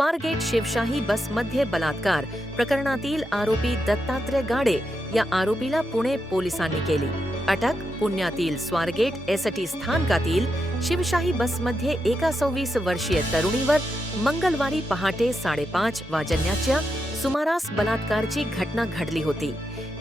स्वारगेट शिवशाही बसमध्ये बलात्कार. प्रकरणातील आरोपी दत्तात्रय गाडे या आरोपीला पुणे पोलिसांनी केली. अटक पुण्यातील स्वारगेट एसटी स्थानकातील शिवशाही बसमध्ये एका सव्वीस वर्षीय तरुणीवर मंगळवारी पहाटे साडेपाच वाजण्याच्या सुमारास बलात्कारची घटना घडली होती.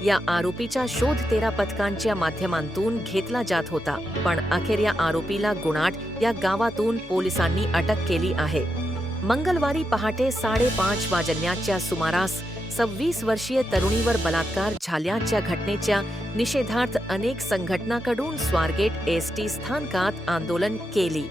या आरोपीचा शोध तेरा पथकांच्या माध्यमांतून घेतला जात होता पण अखेर या आरोपीला गुणाट या गावातून पोलिसांनी अटक केली आहे. मंगळवारी पहाटे साडेपाच वाजण्याच्या सुमारास सव्वीस वर्षीय तरुणीवर बलात्कार झाल्याच्या घटनेच्या निषेधार्थ अनेक संघटनाकडून स्वारगेट एस टी स्थानकात आंदोलन केली.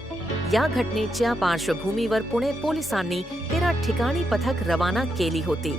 या घटनेच्या पार्श्वभूमीवर पुणे पोलिसांनी तेरा ठिकाणी पथक रवाना केली होती.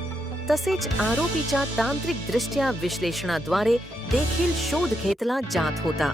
तसेच आरोपीच्या तांत्रिकदृष्ट्या विश्लेषणाद्वारे देखील शोध घेतला जात होता.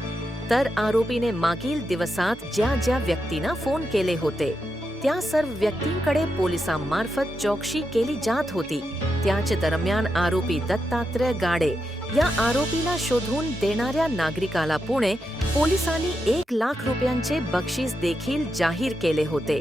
तर आरोपीने मागील दिवसात ज्या ज्या व्यक्तींना फोन केले होते त्या सर्व व्यक्तींकडे पोलिसांमार्फत चौकशी केली जात होती. त्याच दरम्यान आरोपी दत्तात्रय गाडे या आरोपीला शोधून देणाऱ्या नागरिकाला पुणे पोलिसांनी एक लाख रुपयांचे बक्षीस देखील जाहीर केले होते.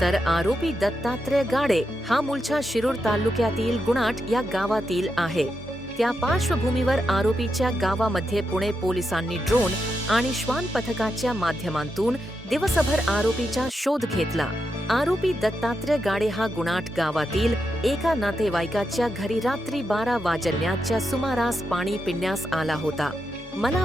तर आरोपी दत्तात्रय गाडे हा मूळच्या शिरूर तालुक्यातील गुणाट या गावातील आहे. त्या पार्श्वभूमीवर आरोपीच्या गावामध्ये पुणे पोलिसांनी ड्रोन आणि श्वान पथकाच्या माध्यमातून दिवसभर आरोपीचा शोध घेतला. आरोपी दत्तात्रय गाडे हा गुणाट गावातील एका नातेवाईकाच्या घरी रात्री बारा वाजण्याच्या सुमारास पाणी पिण्यास आला होता. मला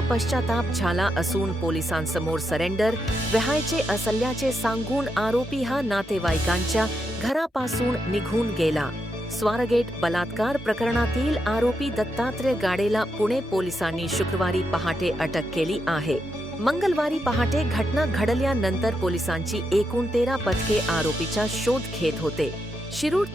पश्चाताप झाला असून पोलिसांसमोर सरेंडर व्हायचे असल्याचे सांगून आरोपी हा नातेवाईकांच्या घरापासून निघून गेला. स्वारगेट बलात्कार प्रकरणातील आरोपी दत्तात्रय गाडेला पुणे पोलिसांनी शुक्रवारी पहाटे अटक केली आहे. मंगळवारी पहाटे घटना घडल्यानंतर पोलिसांची एकूण तेरा पथके आरोपीचा शोध घेत होते. शिरूर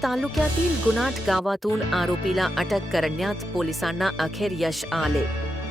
तालुक्यातील गुनाट गावातून आरोपीला अटक करण्यात पोलिसांना अखेर यश आले.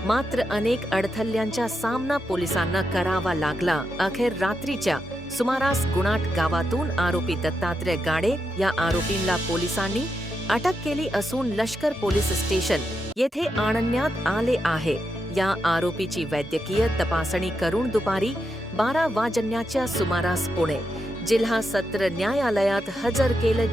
मात्र अनेक अडथल्यांचा सामना पोलिसांना करावा लागला. अखेर रात्रीच्या सुमारास गुणाट गावातून आरोपी दत्तात्रय गाडे या आरोपींना पोलिसांनी अटक केली असून लष्कर पोलीस स्टेशन येथे आणण्यात आले आहे. या आरोपीची वैद्यकीय तपासणी करून दुपारी बारा वाजण्याच्या सुमारास पुणे जिल्हा सत्र न्यायालयात हजर केलं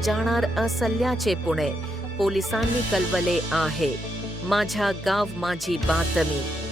जाणार असल्याचे पुणे पोलिसांनी कळवले आहे. माझ्या गाव माझी बातमी.